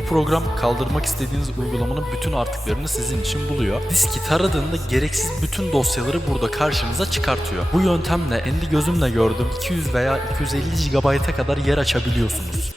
Bu program kaldırmak istediğiniz uygulamanın bütün artıklarını sizin için buluyor. Diski taradığında gereksiz bütün dosyaları burada karşınıza çıkartıyor. Bu yöntemle kendi gözümle gördüm 200 veya 250 GB'a kadar yer açabiliyorsunuz.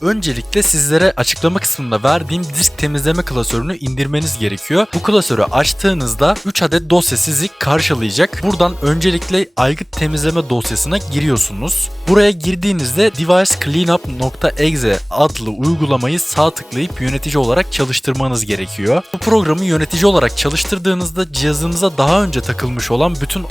Öncelikle sizlere açıklama kısmında verdiğim disk temizleme klasörünü indirmeniz gerekiyor. Bu klasörü açtığınızda 3 adet dosya sizi karşılayacak. Buradan öncelikle aygıt temizleme dosyasına giriyorsunuz. Buraya girdiğinizde devicecleanup.exe adlı uygulamayı sağ tıklayıp yönetici olarak çalıştırmanız gerekiyor. Bu programı yönetici olarak çalıştırdığınızda cihazınıza daha önce takılmış olan bütün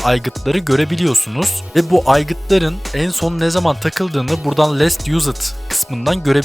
aygıtları görebiliyorsunuz ve bu aygıtların en son ne zaman takıldığını buradan last used kısmından görebiliyorsunuz.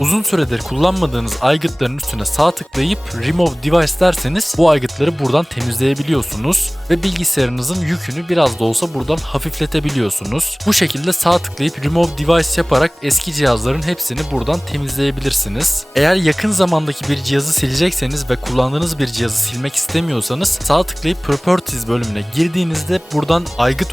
Uzun süredir kullanmadığınız aygıtların üstüne sağ tıklayıp remove device derseniz bu aygıtları buradan temizleyebiliyorsunuz ve bilgisayarınızın yükünü biraz da olsa buradan hafifletebiliyorsunuz. Bu şekilde sağ tıklayıp remove device yaparak eski cihazların hepsini buradan temizleyebilirsiniz. Eğer yakın zamandaki bir cihazı silecekseniz ve kullandığınız bir cihazı silmek istemiyorsanız sağ tıklayıp properties bölümüne girdiğinizde buradan aygıt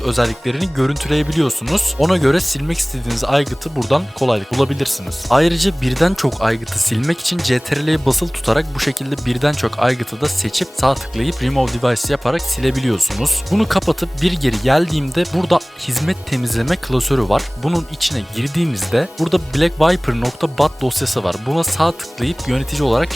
özelliklerini görüntüleyebiliyorsunuz. Ona göre silmek istediğiniz aygıtı buradan kolaylıkla bulabilirsiniz. Ayrıca birden çok aygıtı silmek için CTRL'ye basılı tutarak bu şekilde birden çok aygıtı da seçip sağ tıklayıp remove device yaparak silebiliyorsunuz. Bunu kapatıp bir geri geldiğimde burada hizmet temizleme klasörü var. Bunun içine girdiğinizde burada blackviper.bat dosyası var. Buna sağ tıklayıp yönetici olarak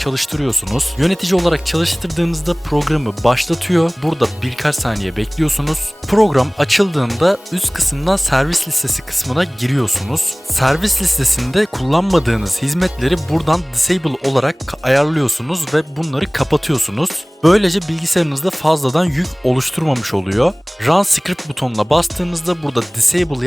çalıştırıyorsunuz. Yönetici olarak çalıştırdığınızda programı başlatıyor. Burada birkaç saniye bekliyorsunuz. Program açıldığında üst kısımdan servis listesi kısmına giriyorsunuz. Servis listesinde kullanmadığınız hizmetleri buradan disable olarak ayarlıyorsunuz ve bunları kapatıyorsunuz. Böylece bilgisayarınızda fazladan yük oluşturmamış oluyor. Run script butonuna bastığınızda burada disable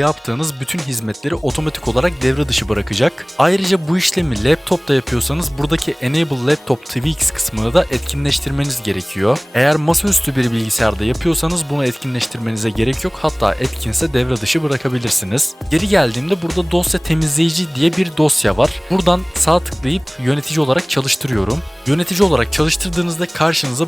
yaptığınız bütün hizmetleri otomatik olarak devre dışı bırakacak. Ayrıca bu işlemi laptopta yapıyorsanız buradaki enable laptop tweaks kısmını da etkinleştirmeniz gerekiyor. Eğer masaüstü bir bilgisayarda yapıyorsanız bunu etkinleştirmenize gerek yok. Hatta etkinse devre dışı bırakabilirsiniz. Geri geldiğimde burada dosya temizleyici diye bir dosya var. Buradan sağ tıklayıp yönetici olarak çalıştırıyorum. Yönetici olarak çalıştırdığınızda karşınıza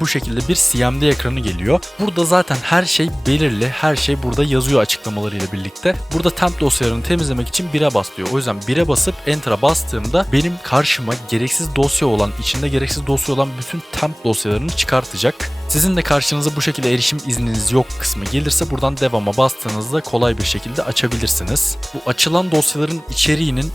bu şekilde bir CMD ekranı geliyor. Burada zaten her şey belirli, her şey burada yazıyor açıklamalarıyla birlikte. Burada temp dosyalarını temizlemek için 1'e bas. O yüzden 1'e basıp Enter'a bastığımda benim karşıma gereksiz dosya olan, içinde gereksiz dosya olan bütün temp dosyalarını çıkartacak. Sizin de karşınıza bu şekilde erişim izniniz yok kısmı gelirse buradan devama bastığınızda kolay bir şekilde açabilirsiniz. Bu açılan dosyaların içeriğinin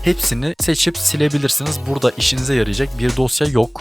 hepsini seçip silebilirsiniz. Burada işinize yarayacak bir dosya yok.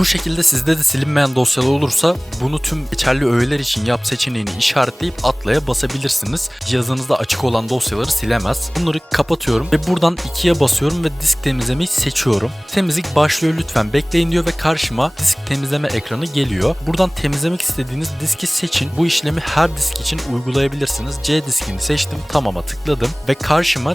Bu şekilde sizde de silinmeyen dosyalar olursa bunu tüm geçerli öğeler için yap seçeneğini işaretleyip atlaya basabilirsiniz. Cihazınızda açık olan dosyaları silemez. Bunları kapatıyorum ve buradan ikiye basıyorum ve disk temizlemeyi seçiyorum. Temizlik başlıyor lütfen bekleyin diyor ve karşıma disk temizleme ekranı geliyor. Buradan temizlemek istediğiniz diski seçin. Bu işlemi her disk için uygulayabilirsiniz. C diskini seçtim tamama tıkladım ve karşıma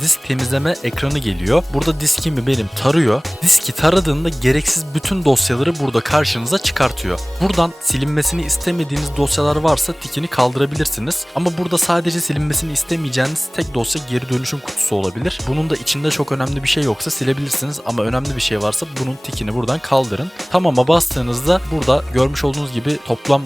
disk temizleme ekranı geliyor. Burada diskimi benim tarıyor. Diski taradığında gereksiz bütün dosyaları burada karşınıza çıkartıyor. Buradan silinmesini istemediğiniz dosyalar varsa tikini kaldırabilirsiniz. Ama burada sadece silinmesini istemeyeceğiniz tek dosya geri dönüşüm kutusu olabilir. Bunun da içinde çok önemli bir şey yoksa silebilirsiniz ama önemli bir şey varsa bunun tikini buradan kaldırın. Tamama bastığınızda burada görmüş olduğunuz gibi toplam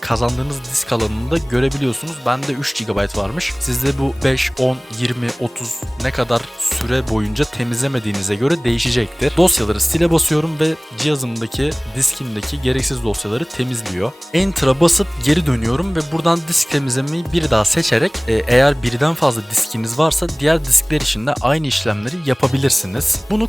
kazandığınız disk alanını da görebiliyorsunuz. Bende 3 GB varmış. Sizde bu 5, 10, 20, 30 ne kadar süre boyunca temizlemediğinize göre değişecektir. Dosyaları sile basıyorum ve cihazımdaki diskimdeki gereksiz dosyaları temizliyor. Enter'a basıp geri dönüyorum ve buradan disk temizlemeyi bir daha seçerek e, eğer birden fazla diskiniz varsa diğer diskler için de aynı işlemleri yapabilirsiniz. Bunu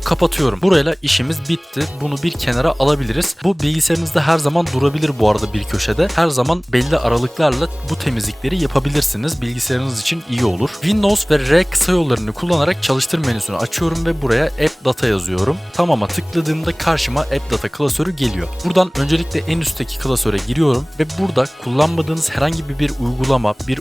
kapatıyorum. Burayla işimiz bitti. Bunu bir kenara alabiliriz. Bu bilgisayarınızda her zaman durabilir bu arada bir köşede. Her zaman belli aralıklarla bu temizlikleri yapabilirsiniz. Bilgisayarınız için iyi olur. Windows ve R kısa yollarını kullanarak çalıştır menüsünü açıyorum ve buraya App Data yazıyorum. Tamama tıkladığımda karşıma App Data klasörü geliyor. Buradan öncelikle en üstteki klasöre giriyorum ve burada kullanmadığınız herhangi bir, uygulama, bir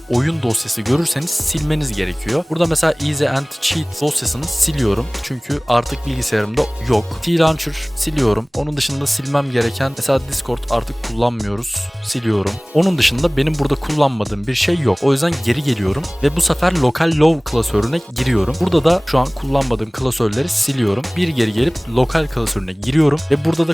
oyun dosyası görürseniz silmeniz gerekiyor. Burada mesela Easy and Cheat dosyasını siliyorum. Çünkü artık bilgisayarımda yok. T-Launcher siliyorum. Onun dışında silmem gereken mesela Discord artık kullanmıyoruz. Siliyorum. Onun dışında benim burada kullanmadığım bir şey yok. O yüzden geri geliyorum ve bu sefer Local Low klasörüne giriyorum. Burada da şu an kullanmadığım klasörleri siliyorum. Bir geri gelip lokal klasörüne giriyorum ve burada da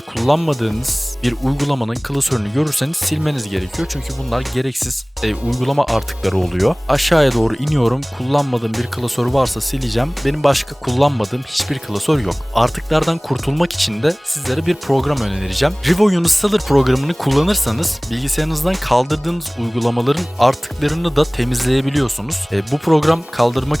kullanmadığım kullanmadığınız bir uygulamanın klasörünü görürseniz silmeniz gerekiyor. Çünkü bunlar gereksiz e, uygulama artıkları oluyor. Aşağıya doğru iniyorum. Kullanmadığım bir klasör varsa sileceğim. Benim başka kullanmadığım hiçbir klasör yok. Artıklardan kurtulmak için de sizlere bir program önereceğim. Rivo Unisteller programını kullanırsanız bilgisayarınızdan kaldırdığınız uygulamaların artıklarını da temizleyebiliyorsunuz. E, bu program kaldırmak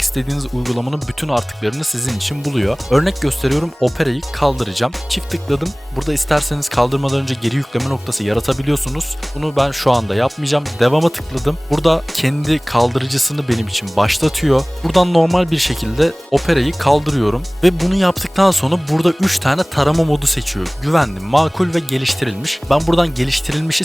istediğiniz uygulamanın bütün artıklarını sizin için buluyor. Örnek gösteriyorum Opera'yı kaldıracağım. Çift tıkladım. Burada isterseniz kaldırmadan önce geri yükleme noktası yaratabiliyorsunuz. Bunu ben şu anda yapmayacağım. Devama tıkladım. Burada kendi kaldırıcısını benim için başlatıyor. Buradan normal bir şekilde Opera'yı kaldırıyorum ve bunu yaptıktan sonra burada 3 tane tarama modu seçiyor. Güvenli, makul ve geliştirilmiş. Ben buradan geliştirilmişi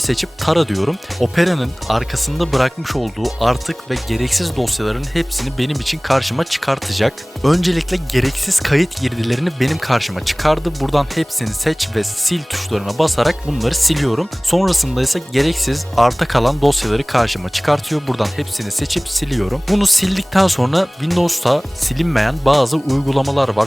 seçip tara diyorum. Opera'nın arkasında bırakmış olduğu artık ve gereksiz dosyaların hepsini benim için karşıma çıkartacak. Öncelikle gereksiz kayıt girdilerini benim karşıma çıkardı. Buradan hepsini seç ve sil tuşlarına basarak bunları siliyorum. Sonrasında ise gereksiz arta kalan dosyaları karşıma çıkartıyor. Buradan hepsini seçip siliyorum. Bunu sildikten sonra Windows'ta silinmeyen bazı uygulamalar var.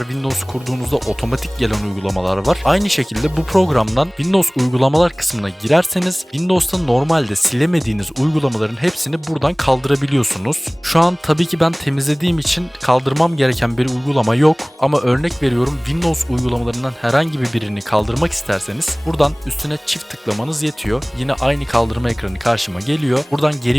Windows kurduğunuzda otomatik gelen uygulamalar var. Aynı şekilde bu programdan Windows uygulamalar kısmına girerseniz Windows'ta normalde silemediğiniz uygulamaların hepsini buradan kaldırabiliyorsunuz. Şu an tabii ki ben temizlediğim için kaldırmam gereken bir uygulama yok ama örnek veriyorum Windows uygulamalarından herhangi bir birini kaldırmak isterseniz buradan üstüne çift tıklamanız yetiyor. Yine aynı kaldırma ekranı karşıma geliyor. Buradan geri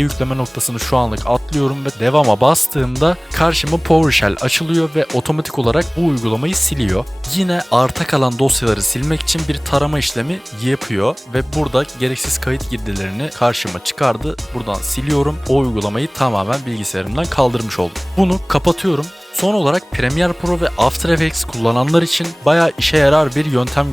yükleme noktasını şu anlık atlıyorum ve devama bastığımda karşıma PowerShell açılıyor ve otomatik olarak bu uygulamayı siliyor. Yine arta kalan dosyaları silmek için bir tarama işlemi yapıyor ve burada gereksiz kayıt girdilerini karşıma çıkardı. Buradan siliyorum. O uygulamayı tamamen bilgisayarımdan kaldırmış oldum. Bunu kapatıyorum. Son olarak Premiere Pro ve After Effects kullananlar için bayağı işe yarar bir yöntem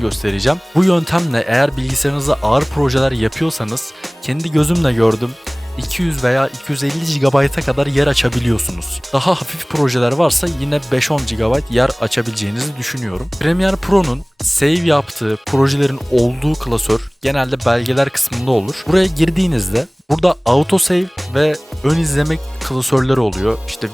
göstereceğim. Bu yöntemle eğer bilgisayarınızda ağır projeler yapıyorsanız kendi gözümle gördüm 200 veya 250 GB'a kadar yer açabiliyorsunuz. Daha hafif projeler varsa yine 5-10 GB yer açabileceğinizi düşünüyorum. Premiere Pro'nun save yaptığı projelerin olduğu klasör genelde belgeler kısmında olur. Buraya girdiğinizde burada autosave ve ön izleme klasörleri oluyor. İşte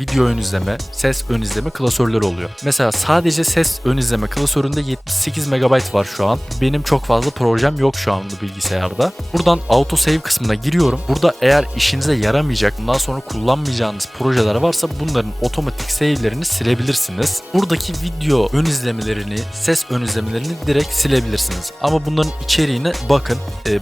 video ön izleme, ses ön izleme klasörleri oluyor. Mesela sadece ses ön izleme klasöründe 78 MB var şu an. Benim çok fazla projem yok şu anda bilgisayarda. Buradan autosave kısmına giriyorum. Burada eğer işinize yaramayacak, bundan sonra kullanmayacağınız projeler varsa bunların otomatik save'lerini silebilirsiniz. Buradaki video ön izlemelerini, ses ön izlemelerini direkt silebilirsiniz. Ama bunların içeriğine bakın. Ee,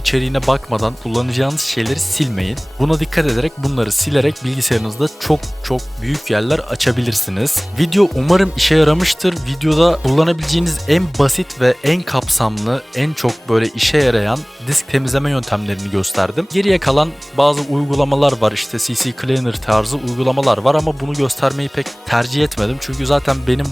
içeriğine bakmadan kullanacağınız şeyleri silmeyin. Buna dikkat ederek bunları silerek bilgisayarınızda çok çok büyük yerler açabilirsiniz. Video umarım işe yaramıştır. Videoda kullanabileceğiniz en basit ve en kapsamlı, en çok böyle işe yarayan disk temizleme yöntemlerini gösterdim. Geriye kalan bazı uygulamalar var. İşte CC Cleaner tarzı uygulamalar var ama bunu göstermeyi pek tercih etmedim. Çünkü zaten benim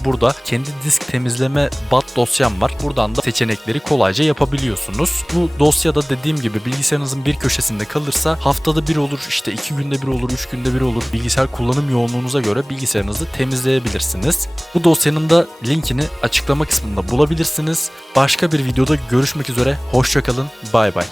burada kendi disk temizleme bat dosyam var. Buradan da seçenekleri kolayca yapabiliyorsunuz. Bu dosyada dediğim gibi bilgisayarınızın bir köşesinde kalırsa haftada bir olur, işte iki günde bir olur, üç günde bir olur. Bilgisayar kullanım yoğunluğunuza göre bilgisayarınızı temizleyebilirsiniz. Bu dosyanın da linkini açıklama kısmında bulabilirsiniz. Başka bir videoda görüşmek üzere. Hoşçakalın. Bay bay.